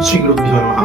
శ్రీగురుభ్యో నమ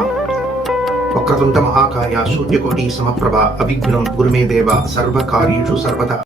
వక్రతుండ మహాకాయ సూర్యకోటి సమప్రభ అభిఘ్నం గురుమే దేవ సర్వకార్యేషు సర్వదా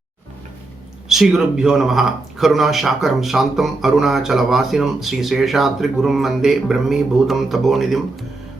శ్రీగురుభ్యో నమ కరుణాశాకరం శాంతం అరుణాచలవాసినం శ్రీశేషాద్రి గురుం వందే బ్రహ్మీభూతం తపోనిధిం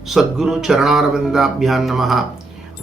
సద్గురు చరణారవిందాభ్యాన్ నమ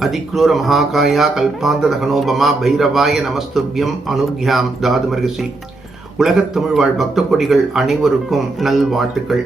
அதிக்ரூர மகாகாயா கல்பாந்ததகனோபமா பைரவாய நமஸ்துபியம் அனுக்யாம் தாதுமர்கசி உலகத் தமிழ் வாழ் பக்த கொடிகள் அனைவருக்கும் நல்வாழ்த்துக்கள்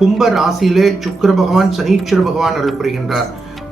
கும்ப ராசியிலே சுக்கிர பகவான் சனீஸ்வர பகவான் அருள் புரிகின்றார்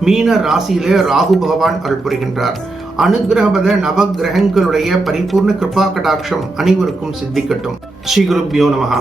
மீன ராசியிலே ராகு பகவான் அருள் புரிகின்றார் அனுகிரகபத நவ கிரகங்களுடைய பரிபூர்ண கிருபா கடாட்சம் அனைவருக்கும் சித்திக்கட்டும். ஸ்ரீ குருப்யோ நமகா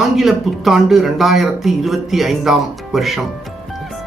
ஆங்கில புத்தாண்டு ரெண்டாயிரத்தி இருபத்தி ஐந்தாம் வருஷம்.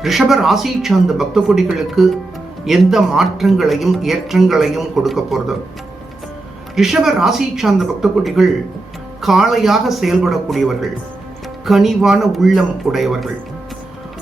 ரிஷப ராசி சார்ந்த பக்த கொடிகளுக்கு எந்த மாற்றங்களையும் ஏற்றங்களையும் கொடுக்க போறது? ரிஷப ராசி சார்ந்த பக்த கொடிகள் காளையாக செயல்படக்கூடியவர்கள் கனிவான உள்ளம் உடையவர்கள்.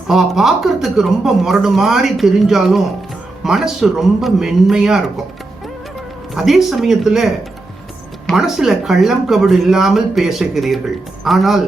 அவ பார்க்கறதுக்கு ரொம்ப முரடு மாதிரி தெரிஞ்சாலும் மனசு ரொம்ப மென்மையா இருக்கும். அதே சமயத்துல மனசுல கள்ளம் கபடு இல்லாமல் பேசுகிறீர்கள். ஆனால்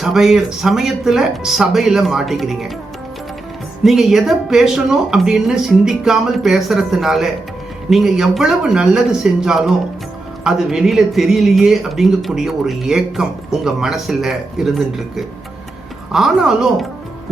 சபைய சமயத்துல சபையில மாட்டிக்கிறீங்க. நீங்க எதை பேசணும் அப்படின்னு சிந்திக்காமல் பேசுறதுனால நீங்க எவ்வளவு நல்லது செஞ்சாலும் அது வெளியில் தெரியலையே அப்படிங்கக்கூடிய ஒரு ஏக்கம் உங்கள் மனசில் இருந்துட்டுருக்கு. ஆனாலும்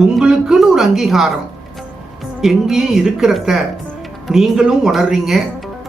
உங்களுக்குன்னு ஒரு அங்கீகாரம் எங்கேயும் இருக்கிறத நீங்களும் உணர்றீங்க.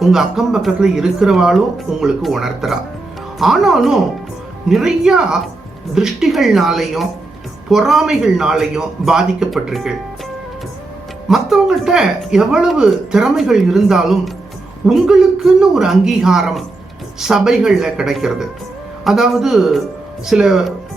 உங்கள் அக்கம் பக்கத்தில் இருக்கிறவாளும் உங்களுக்கு உணர்த்துறா. ஆனாலும் நிறையா திருஷ்டிகள்னாலையும் பொறாமைகள்னாலையும் பாதிக்கப்பட்டிருக்கீர்கள் மற்றவங்கள்ட்ட எவ்வளவு திறமைகள் இருந்தாலும் உங்களுக்குன்னு ஒரு அங்கீகாரம் சபைகளில் கிடைக்கிறது. அதாவது சில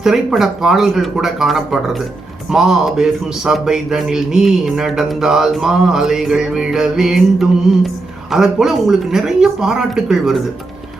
திரைப்பட பாடல்கள் கூட காணப்படுறது. மாபெரும் சபை தனில் நீ நடந்தால் மாலைகள் விழ வேண்டும். அதை போல் உங்களுக்கு நிறைய பாராட்டுக்கள் வருது.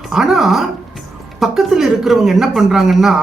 ஆனால் பக்கத்தில் இருக்கிறவங்க என்ன பண்ணுறாங்கன்னா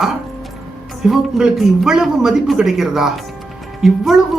இவங்களுக்கு இவ்வளவு மதிப்பு கிடைக்கிறதா? இவ்வளவு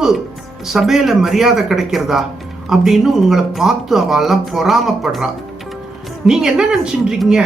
சபையில் மரியாதை கிடைக்கிறதா? அப்படின்னு உங்களை பார்த்து அவெல்லாம் பொறாமப்படுறா. நீங்க என்ன நினைச்சிட்டு இருக்கீங்க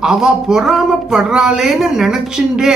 அவ பொறாமப்படுறாளேன்னு நினைச்சுட்டே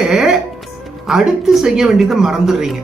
அடுத்து செய்ய வேண்டியதை மறந்துடுறீங்க.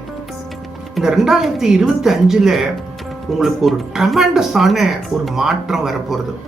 இந்த ரெண்டாயிரத்தி இருபத்தி அஞ்சுல உங்களுக்கு ஒரு ட்ரமாண்டஸான ஒரு மாற்றம் வரப்போகிறது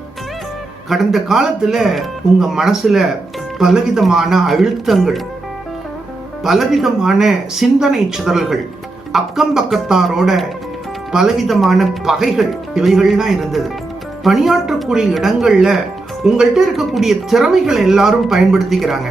கடந்த காலத்தில் உங்கள் மனசில் பலவிதமான அழுத்தங்கள் பலவிதமான சிந்தனை சிதறல்கள் அக்கம் பக்கத்தாரோட பலவிதமான பகைகள் இவைகள்லாம் இருந்தது. பணியாற்றக்கூடிய இடங்கள்ல உங்கள்கிட்ட இருக்கக்கூடிய திறமைகளை எல்லாரும் பயன்படுத்திக்கிறாங்க.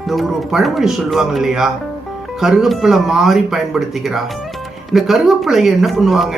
இந்த ஒரு பழமொழி சொல்லுவாங்க இல்லையா? கருகப்பிலை மாறி பயன்படுத்திக்கிறா. இந்த கருகப்பிலையை என்ன பண்ணுவாங்க?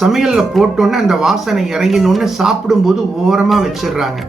சமையலில் போட்டோன்னே அந்த வாசனை இறங்கினோன்னு சாப்பிடும்போது ஓரமாக வச்சிடுறாங்க.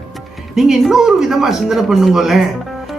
நீங்கள் இன்னொரு விதமாக சிந்தனை பண்ணுங்களேன்.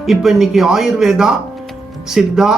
இப்போ இன்னைக்கு ஆயுர்வேதா சித்தா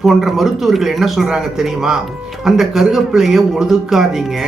போன்ற மருத்துவர்கள் என்ன சொல்கிறாங்க தெரியுமா? அந்த கருகப்பிலையை ஒதுக்காதீங்க.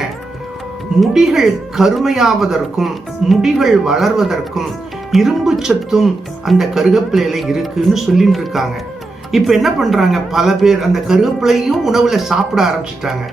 முடிகள் கருமையாவதற்கும் முடிகள் வளர்வதற்கும் இரும்பு சத்தும் அந்த கருகப்பிலையில இருக்குன்னு சொல்லிட்டு இருக்காங்க இப்ப என்ன பண்றாங்க? பல பேர் அந்த கருவேப்பிலையும் உணவுல சாப்பிட ஆரம்பிச்சிட்டாங்க.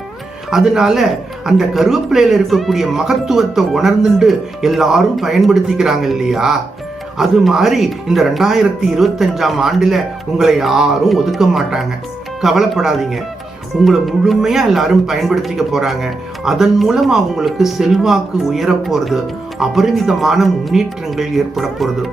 அதனால அந்த கருவேப்பிலையில இருக்கக்கூடிய மகத்துவத்தை உணர்ந்துட்டு எல்லாரும் பயன்படுத்திக்கிறாங்க இல்லையா? அது மாதிரி இந்த ரெண்டாயிரத்தி இருபத்தஞ்சாம் ஆண்டுல உங்களை யாரும் ஒதுக்க மாட்டாங்க. கவலைப்படாதீங்க. உங்களை முழுமையாக எல்லாரும் பயன்படுத்திக்க போகிறாங்க அதன் மூலம் அவங்களுக்கு செல்வாக்கு உயர போகிறது அபரிமிதமான முன்னேற்றங்கள் ஏற்பட போகிறது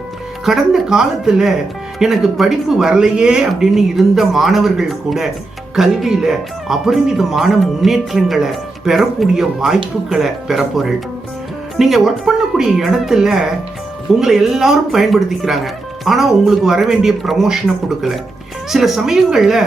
கடந்த காலத்தில் எனக்கு படிப்பு வரலையே அப்படின்னு இருந்த மாணவர்கள் கூட கல்வியில் அபரிமிதமான முன்னேற்றங்களை பெறக்கூடிய வாய்ப்புகளை பெறப்போறீள் நீங்கள் ஒர்க் பண்ணக்கூடிய இடத்துல உங்களை எல்லாரும் பயன்படுத்திக்கிறாங்க. ஆனால் உங்களுக்கு வர வேண்டிய ப்ரமோஷனை கொடுக்கல. சில சமயங்களில்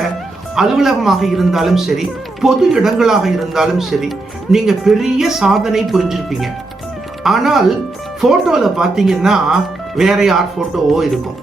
அலுவலகமாக இருந்தாலும் சரி பொது இடங்களாக இருந்தாலும் சரி நீங்க பெரிய சாதனை புரிஞ்சிருப்பீங்க. ஆனால் ஃபோட்டோவில் பார்த்தீங்கன்னா வேற யார் போட்டோவோ இருக்கும்.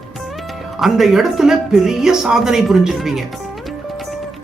அந்த இடத்துல பெரிய சாதனை புரிஞ்சிருப்பீங்க.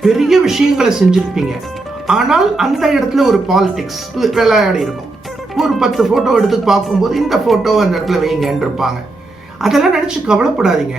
பெரிய விஷயங்களை செஞ்சிருப்பீங்க. ஆனால் அந்த இடத்துல ஒரு பாலிடிக்ஸ் விளையாடி இருக்கும். ஒரு பத்து போட்டோ எடுத்து பார்க்கும்போது இந்த போட்டோ அந்த இடத்துல வைங்கன்னு இருப்பாங்க. அதெல்லாம் நினச்சி கவலைப்படாதீங்க.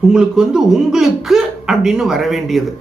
உங்களுக்கு வந்து உங்களுக்கு அப்படின்னு வர வேண்டியது.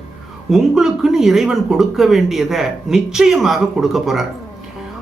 உங்களுக்குன்னு இறைவன் கொடுக்க வேண்டியதை நிச்சயமாக கொடுக்க போறார்.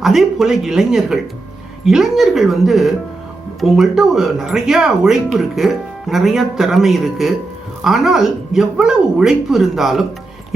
அதே போல இளைஞர்கள். இளைஞர்கள் வந்து உங்கள்கிட்ட ஒரு உழைப்பு இருக்கு நிறையா திறமை இருக்கு. ஆனால் எவ்வளவு உழைப்பு இருந்தாலும்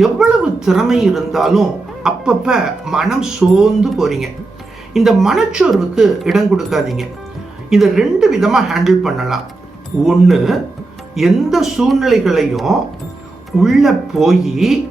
எவ்வளவு திறமை இருந்தாலும் அப்பப்ப மனம் சோர்ந்து போறீங்க. இந்த மனச்சோர்வுக்கு இடம் கொடுக்காதீங்க. இதை ரெண்டு விதமாக ஹேண்டில் பண்ணலாம். ஒன்று எந்த சூழ்நிலைகளையும் உள்ளே போய்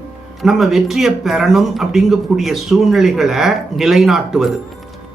நம்ம வெற்றியை பெறணும் அப்படிங்கக்கூடிய சூழ்நிலைகளை நிலைநாட்டுவது.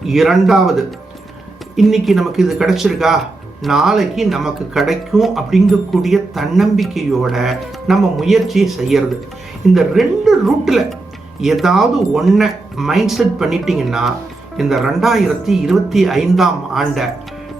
இரண்டாவது இன்னைக்கு நமக்கு இது கிடைச்சிருக்கா? நாளைக்கு நமக்கு கிடைக்கும் அப்படிங்கக்கூடிய தன்னம்பிக்கையோட நம்ம முயற்சியை செய்யறது. இந்த ரெண்டு ரூட்டில் ஏதாவது ஒன்றை மைண்ட் செட் பண்ணிட்டீங்கன்னா இந்த ரெண்டாயிரத்தி இருபத்தி ஐந்தாம் ஆண்டை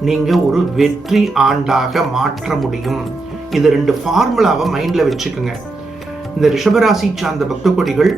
நீங்கள் ஒரு வெற்றி ஆண்டாக மாற்ற முடியும். இது ரெண்டு ஃபார்முலாவை மைண்டில் வச்சுக்கோங்க. இந்த ரிஷபராசி சார்ந்த பக்த கொடிகள்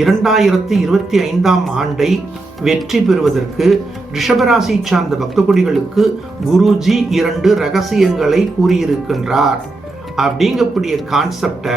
இரண்டாயிரத்தி இருபத்தி ஐந்தாம் ஆண்டை வெற்றி பெறுவதற்கு ரிஷபராசி சார்ந்த பக்த கொடிகளுக்கு குருஜி இரண்டு ரகசியங்களை கூறியிருக்கின்றார். அப்படிங்கக்கூடிய கான்செப்டை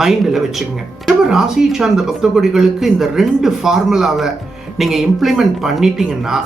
மைண்டில் வச்சுக்கோங்க. ரிஷப ராசி சார்ந்த பக்த கொடிகளுக்கு இந்த ரெண்டு ஃபார்முலாவை நீங்கள் இம்ப்ளிமெண்ட் பண்ணிட்டீங்கன்னா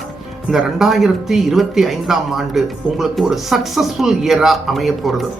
இந்த ரெண்டாயிரத்தி இருபத்தி ஐந்தாம் ஆண்டு உங்களுக்கு ஒரு சக்சஸ்ஃபுல் இயராக அமைய போகிறது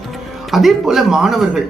அதே போல் மாணவர்கள்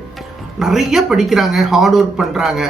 நிறைய படிக்கிறாங்க ஹார்ட் ஒர்க் பண்ணுறாங்க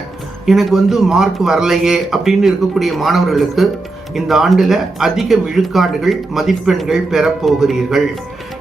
எனக்கு வந்து மார்க் வரலையே அப்படின்னு இருக்கக்கூடிய மாணவர்களுக்கு இந்த ஆண்டில் அதிக விழுக்காடுகள் மதிப்பெண்கள் பெறப்போகிறீர்கள்.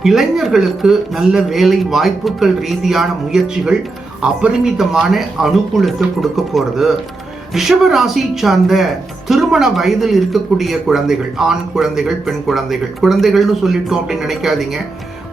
இளைஞர்களுக்கு நல்ல வேலை வாய்ப்புகள் ரீதியான முயற்சிகள் அபரிமிதமான அனுகூலத்தை கொடுக்க போகிறது ரிஷப சார்ந்த திருமண வயதில் இருக்கக்கூடிய குழந்தைகள் ஆண் குழந்தைகள் பெண் குழந்தைகள் குழந்தைகள்னு சொல்லிட்டோம் அப்படின்னு நினைக்காதீங்க.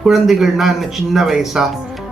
குழந்தைகள்னா என்ன? சின்ன வயசா?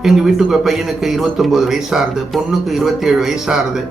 எங்கள் வீட்டுக்கு பையனுக்கு இருபத்தொம்போது வயசாகுது பொண்ணுக்கு இருபத்தேழு வயசாகுது.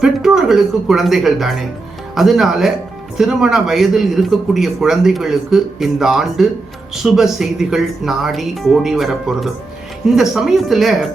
பெற்றோர்களுக்கு குழந்தைகள் தானே. அதனால திருமண வயதில் இருக்கக்கூடிய குழந்தைகளுக்கு இந்த ஆண்டு சுப செய்திகள் நாடி ஓடி வரப்போகிறது இந்த சமயத்தில்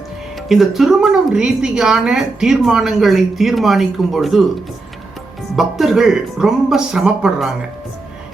இந்த திருமணம் ரீதியான தீர்மானங்களை தீர்மானிக்கும் பொழுது பக்தர்கள் ரொம்ப சிரமப்படுறாங்க.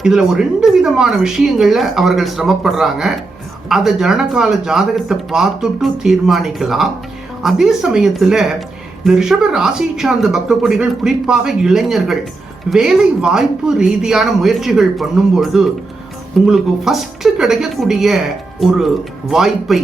இதில் ஒரு ரெண்டு விதமான விஷயங்களில் அவர்கள் சிரமப்படுறாங்க. அதை ஜனனகால ஜாதகத்தை பார்த்துட்டு தீர்மானிக்கலாம். அதே சமயத்தில் இந்த ரிஷப ராசி சார்ந்த பக்தகொடிகள் குறிப்பாக இளைஞர்கள் வேலை வாய்ப்பு ரீதியான முயற்சிகள் பண்ணும்பொழுது உங்களுக்கு ஃபஸ்ட்டு கிடைக்கக்கூடிய ஒரு வாய்ப்பை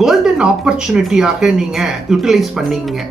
கோல்டன் ஆப்பர்ச்சுனிட்டியாக நீங்கள் யூட்டிலைஸ் பண்ணிக்கங்க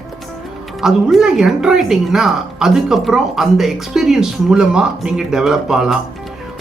அது உள்ள என்ட்ராயிட்டிங்கன்னா அதுக்கப்புறம் அந்த எக்ஸ்பீரியன்ஸ் மூலமாக நீங்கள் டெவலப் ஆகலாம்.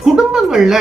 குடும்பங்களில்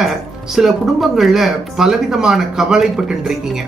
சில குடும்பங்களில் பலவிதமான கவலைப்பட்டுருக்கீங்க.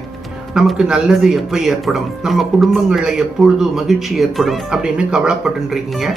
நமக்கு நல்லது எப்போ ஏற்படும்? நம்ம குடும்பங்களில் எப்பொழுது மகிழ்ச்சி ஏற்படும் அப்படின்னு கவலைப்பட்டுருக்கீங்க.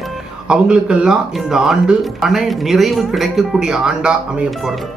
அவங்களுக்கெல்லாம் இந்த ஆண்டு பண நிறைவு கிடைக்கக்கூடிய ஆண்டாக அமைய போகிறது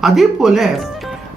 அதே போல்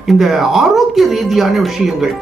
இந்த ஆரோக்கிய ரீதியான விஷயங்கள்.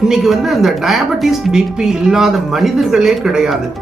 இன்னைக்கு வந்து இந்த டயபெட்டிஸ் பிபி இல்லாத மனிதர்களே கிடையாது.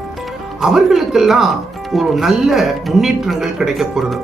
அவர்களுக்கெல்லாம் ஒரு நல்ல முன்னேற்றங்கள் கிடைக்க போகிறது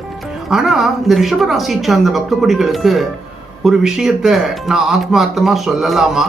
ஆனால் இந்த ரிஷபராசியை சார்ந்த பக்த குடிகளுக்கு ஒரு விஷயத்த நான் ஆத்மார்த்தமாக சொல்லலாமா?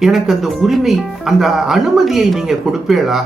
எனக்கு அந்த உரிமை அந்த அனுமதியை நீங்கள் கொடுப்பீங்களா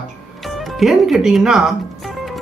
ஏன்னு கேட்டிங்கன்னா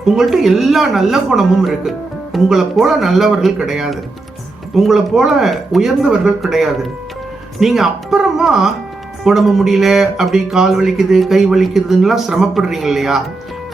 உங்கள்கிட்ட எல்லா நல்ல குணமும் இருக்குது உங்களை போல நல்லவர்கள் கிடையாது. உங்களை போல உயர்ந்தவர்கள் கிடையாது. நீங்கள் அப்புறமா உடம்பு முடியல அப்படி கால் வலிக்குது கை வலிக்குதுன்னெலாம் சிரமப்படுறீங்க இல்லையா?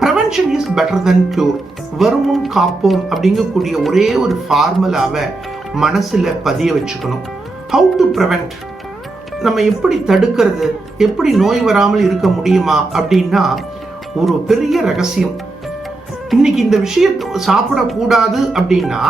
Prevention is better than cure வருமுன் காப்போம் அப்படிங்கக்கூடிய ஒரே ஒரு ஃபார்முலாவை மனசில் பதிய வச்சுக்கணும். ஹவு டு ப்ரிவெண்ட் நம்ம எப்படி தடுக்கிறது? எப்படி நோய் வராமல் இருக்க முடியுமா அப்படின்னா ஒரு பெரிய ரகசியம். இன்னைக்கு இந்த விஷயத்தை சாப்பிடக்கூடாது அப்படின்னா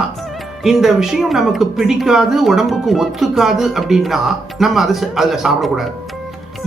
இந்த விஷயம் நமக்கு பிடிக்காது உடம்புக்கு ஒத்துக்காது அப்படின்னா நம்ம அதை அதில் சாப்பிடக்கூடாது.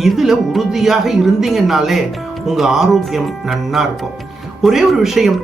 இதுல உறுதியாக இருந்தீங்கன்னாலே உங்க ஆரோக்கியம் நன்னா இருக்கும். ஒரே ஒரு விஷயம்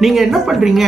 நீங்க என்ன பண்றீங்க?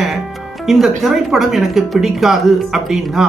இந்த திரைப்படம் எனக்கு பிடிக்காது அப்படின்னா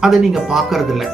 அதை நீங்க பார்க்கறதில்ல.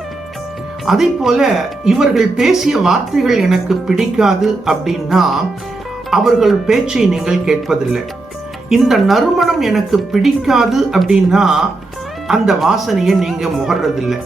அதே போல இவர்கள் பேசிய வார்த்தைகள் எனக்கு பிடிக்காது அப்படின்னா அவர்கள் பேச்சை நீங்கள் கேட்பதில்லை. இந்த நறுமணம் எனக்கு பிடிக்காது அப்படின்னா அந்த வாசனையை நீங்க முகர்றதில்லை.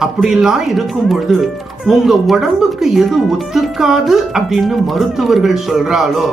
அப்படிலாம் இருக்கும் பொழுது உங்க உடம்புக்கு எது ஒத்துக்காது அப்படின்னு மருத்துவர்கள் சொல்றாலோ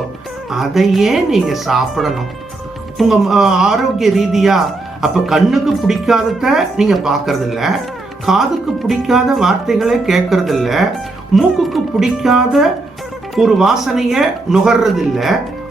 அதையே நீங்க சாப்பிடணும். உங்க ஆரோக்கிய ரீதியா அப்ப கண்ணுக்கு பிடிக்காதத நீங்க பார்க்கறது இல்ல காதுக்கு பிடிக்காத வார்த்தைகளை கேட்கறது இல்ல மூக்குக்கு பிடிக்காத ஒரு வாசனைய நுகர்றது இல்ல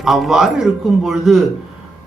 அவ்வாறு இருக்கும் பொழுது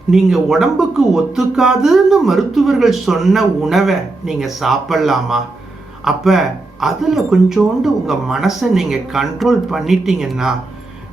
நீங்க உடம்புக்கு ஒத்துக்காதுன்னு மருத்துவர்கள் சொன்ன உணவை நீங்க சாப்பிடலாமா? அப்போ அதில் கொஞ்சோண்டு உங்கள் மனசை நீங்கள் கண்ட்ரோல் பண்ணிட்டீங்கன்னா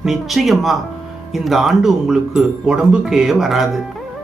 நிச்சயமாக இந்த ஆண்டு உங்களுக்கு உடம்புக்கே வராது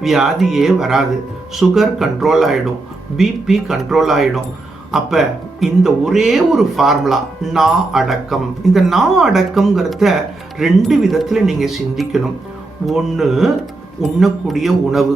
வியாதியே வராது சுகர் கண்ட்ரோல் ஆகிடும் பிபி கண்ட்ரோல் ஆகிடும் அப்போ இந்த ஒரே ஒரு ஃபார்முலா நா அடக்கம். இந்த நா அடக்கம்ங்கிறத ரெண்டு விதத்தில் நீங்கள் சிந்திக்கணும். ஒன்று உண்ணக்கூடிய உணவு.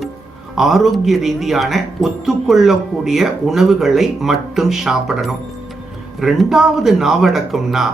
ஆரோக்கிய ரீதியான ஒத்துக்கொள்ளக்கூடிய உணவுகளை மட்டும் சாப்பிடணும். ரெண்டாவது நாவடக்கம்னா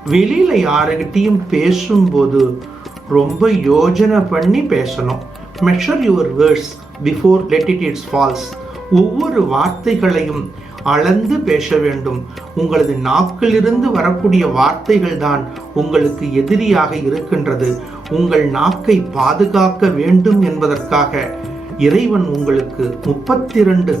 வெளியில யாருகிட்டையும் பேசும்போது ரொம்ப யோஜனை பண்ணி பேசணும். Measure your words before let it it's falls ஒவ்வொரு வார்த்தைகளையும் அளந்து பேச வேண்டும். உங்களது நாக்கிலிருந்து வரக்கூடிய வார்த்தைகள் தான் உங்களுக்கு எதிரியாக இருக்கின்றது. உங்கள் நாக்கை பாதுகாக்க வேண்டும் என்பதற்காக இறைவன் உங்களுக்கு முப்பத்தி ரெண்டு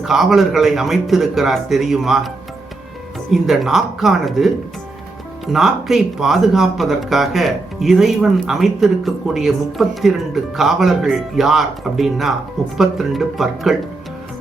காவலர்களை அமைத்திருக்கிறார் தெரியுமா? இந்த நாக்கானது நாக்கை பாதுகாப்பதற்காக இறைவன் அமைத்திருக்கக்கூடிய முப்பத்தி ரெண்டு காவலர்கள் யார் அப்படின்னா முப்பத்தி ரெண்டு பற்கள்.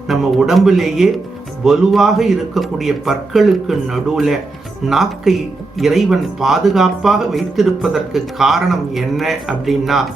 நம்ம உடம்பிலேயே வலுவாக இருக்கக்கூடிய பற்களுக்கு நடுவுல நாக்கை இறைவன் பாதுகாப்பாக வைத்திருப்பதற்கு காரணம் என்ன அப்படின்னா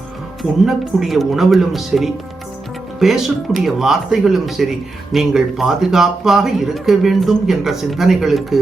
உண்ணக்கூடிய உணவிலும் சரி பேசக்கூடிய வார்த்தைகளும் சரி நீங்கள் பாதுகாப்பாக இருக்க வேண்டும் என்ற சிந்தனைகளுக்கு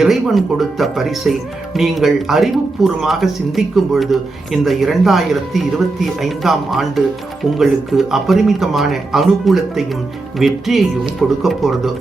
இறைவன் கொடுத்த பரிசை நீங்கள் அறிவுபூர்வமாக சிந்திக்கும் பொழுது இந்த இரண்டாயிரத்தி இருபத்தி ஐந்தாம் ஆண்டு உங்களுக்கு அபரிமிதமான அனுகூலத்தையும் வெற்றியையும் கொடுக்க போறது.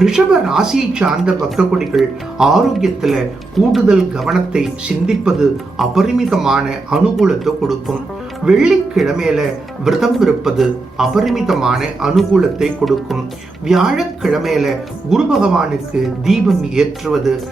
ரிஷப ராசியை சார்ந்த பக்த கொடிகள் ஆரோக்கியத்துல கூடுதல் கவனத்தை சிந்திப்பது அபரிமிதமான அனுகூலத்தை கொடுக்கும். வெள்ளிக்கிழமையில விரதம் இருப்பது அபரிமிதமான அனுகூலத்தை கொடுக்கும். வியாழக்கிழமையில குரு பகவானுக்கு தீபம் ஏற்றுவது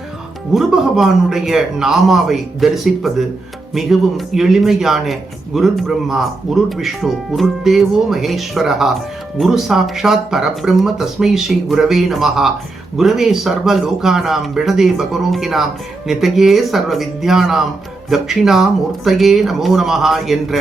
குரு பகவானுடைய நாமாவை தரிசிப்பது மிகவும் எளிமையான குரு பிரம்மா குரு விஷ்ணு குரு தேவோ மகேஸ்வரஹா குரு சாட்சாத் பரபிரம்ம தஸ்மை ஸ்ரீ குரவே நமஹா. குரவே சர்வ லோகானாம் விடதே பகரோகினாம் நிதயே சர்வ வித்யானாம். தட்சிணாமூர்த்தையே நமோ நமஹா என்ற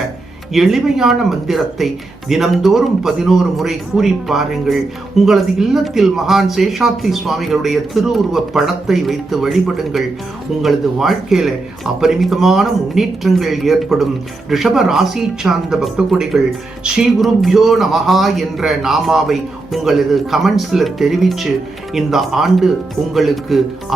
எளிமையான மந்திரத்தை தினந்தோறும் பதினோரு முறை கூறி பாருங்கள். உங்களது இல்லத்தில் மகான் சேஷாத்ரி சுவாமிகளுடைய திருவுருவ படத்தை வைத்து வழிபடுங்கள். உங்களது வாழ்க்கையில அபரிமிதமான முன்னேற்றங்கள் ஏற்படும். ரிஷப ராசி சார்ந்த பக்த கொடிகள் ஸ்ரீ குருப்யோ நமகா என்ற நாமாவை உங்களது கமெண்ட்ஸில் தெரிவிச்சு இந்த ஆண்டு உங்களுக்கு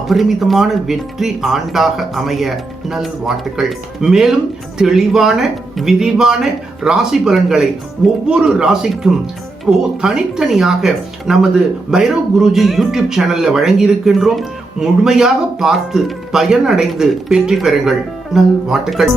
அபரிமிதமான வெற்றி ஆண்டாக அமைய நல்வாழ்த்துக்கள். மேலும் தெளிவான விரிவான ராசி பலன்களை ஒவ்வொரு ராசிக்கும் ஓ தனித்தனியாக நமது பைரவ் குருஜி யூடியூப் சேனல்ல வழங்கியிருக்கின்றோம். முழுமையாக பார்த்து பயனடைந்து வெற்றி பெறுங்கள். நல் வாழ்த்துக்கள்.